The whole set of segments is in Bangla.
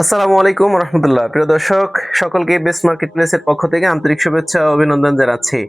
আসসালামু আলাইকুম রহমতুল্লাহ। প্রিয় দর্শক, সকলকে বেস্ট মার্কেট প্লেসের পক্ষ থেকে আন্তরিক শুভেচ্ছা ও অভিনন্দন জানাচ্ছি।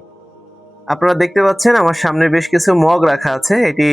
আপনারা দেখতে পাচ্ছেন, আমার সামনে বেশ কিছু মগ রাখা আছে। এটি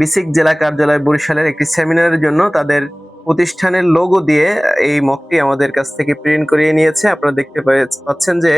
বিসিক জেলা কার্যালয় বরিশালের একটি সেমিনারের জন্য তাদের প্রতিষ্ঠানের লোগো দিয়ে এই মগটি আমাদের কাছ থেকে প্রিন্ট করিয়ে নিয়েছে। আপনারা দেখতে পাচ্ছেন যে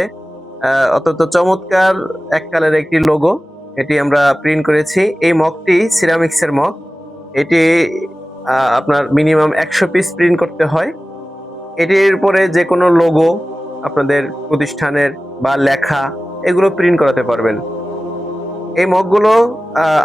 অত্যন্ত চমৎকার এক কালের একটি লোগো। এটি আমরা প্রিন্ট করেছি। এই মগটি সিরামিক্সের মগ। এটি আপনার মিনিমাম একশো পিস প্রিন্ট করতে হয়। এটির উপরে যে কোনো লোগো আপনাদের প্রতিষ্ঠানের বা লেখা এগুলো প্রিন্ট করাতে পারবেন। এই মগগুলো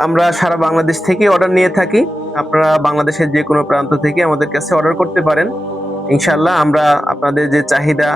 আমরা সারা বাংলাদেশ থেকে অর্ডার নিয়ে থাকি। আপনারা বাংলাদেশের যে কোনো প্রান্ত থেকে আমাদের কাছে অর্ডার করতে পারেন। ইনশাল্লাহ আমরা আপনাদের যে চাহিদা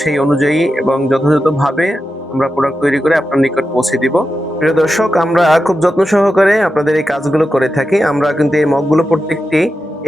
সেই অনুযায়ী এবং যথাযথভাবে আমরা প্রোডাক্ট তৈরি করে আপনার নিকট পৌঁছে দিব। প্রিয় দর্শক, আমরা খুব যত্ন সহকারে আপনাদের এই কাজগুলো করে থাকি। আমরা কিন্তু এই মগগুলো প্রত্যেকটি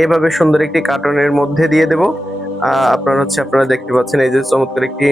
এভাবে সুন্দর একটি কার্টনের মধ্যে দিয়ে দেব। আপনার হচ্ছে, আপনারা দেখতে পাচ্ছেন, এই যে চমৎকার একটি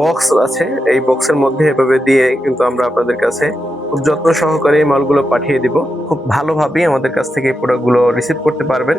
বক্স আছে। এই বক্সের মধ্যে এভাবে দিয়ে কিন্তু আমরা আপনাদের কাছে খুব যত্ন সহকারে এই মালগুলো পাঠিয়ে দিব। খুব ভালোভাবেই আমাদের কাছ থেকে এই প্রোডাক্টগুলো রিসিভ করতে পারবেন।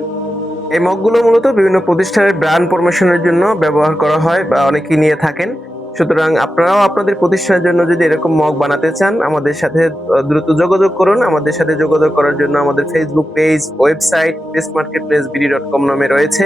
এই মগগুলো মূলত বিভিন্ন প্রতিষ্ঠানের ব্র্যান্ড প্রমোশনের জন্য ব্যবহার করা হয় বা অনেকেই নিয়ে থাকেন। সুতরাং আপনারাও আপনাদের প্রতিষ্ঠানের জন্য যদি এরকম মগ বানাতে চান, আমাদের সাথে দ্রুত যোগাযোগ করুন। আমাদের সাথে যোগাযোগ করার জন্য আমাদের Facebook page website best market place BD dot com নামে রয়েছে।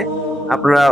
আপনারা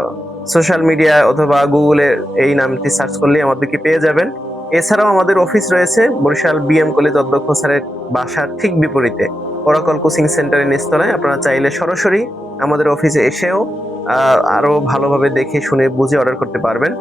সোশ্যাল মিডিয়া অথবা গুগলে এই নামটি সার্চ করলে আমাদেরকে পেয়ে যাবেন। এছাড়াও আমাদের অফিস রয়েছে বরিশাল বিএম কলেজ অধ্যক্ষ স্যারের বাসার ঠিক বিপরীতে। ওরাকল কোচিং সেন্টারের নিচতলায় আপনারা চাইলে সরাসরি আমাদের অফিসে এসেও আহ, আরও ভালোভাবে দেখে শুনে বুঝে অর্ডার করতে পারবেন।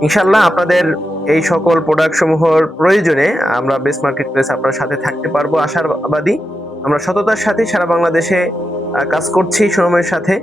ইনশাল্লাহ আপনাদের এই সকল প্রোডাক্ট সমূহের প্রয়োজনে আমরা বেস্ট মার্কেট প্লেস আপনার সাথে থাকতে পারব আশাবাদী। আমরা সততার সাথে সারা বাংলাদেশে কাজ করছি সুনামের সাথে।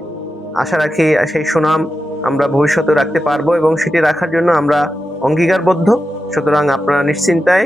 আশা রাখি সেই সুনাম আমরা ভবিষ্যতে রাখতে পারব এবং সেটি রাখার জন্য আমরা অঙ্গীকারবদ্ধ। সুতরাং আপনারা নিশ্চিন্তায়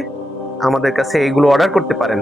আমাদের কাছে এইগুলো অর্ডার করতে পারেন।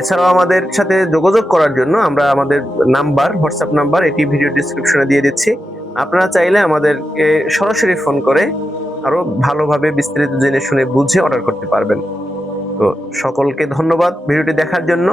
এছাড়াও আমাদের সাথে যোগাযোগ করার জন্য আমরা আমাদের নাম্বার হোয়াটসঅ্যাপ নাম্বার, এটি ভিডিও ডিসক্রিপশনে দিয়ে দিচ্ছি। আপনারা চাইলে আমাদেরকে সরাসরি ফোন করে আরও ভালোভাবে বিস্তারিত জেনে শুনে বুঝে অর্ডার করতে পারবেন। তো সকলকে ধন্যবাদ ভিডিওটি দেখার জন্য।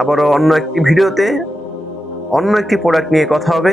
আবারও অন্য একটি ভিডিওতে অন্য একটি প্রোডাক্ট নিয়ে কথা হবে।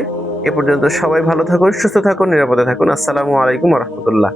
এ পর্যন্ত সবাই ভালো থাকুন সুস্থ থাকুন নিরাপদে থাকুন। আসসালামু আলাইকুম রহমতুল্লাহ।